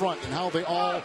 front and how they all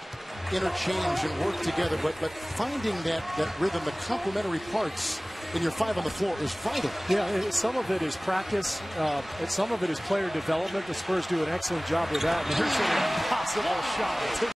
interchange and work together. But but finding that that rhythm, the complementary parts in your five on the floor is vital. Yeah, some of it is practice, uh, and some of it is player development. The Spurs do an excellent job with that. And here's an impossible shot.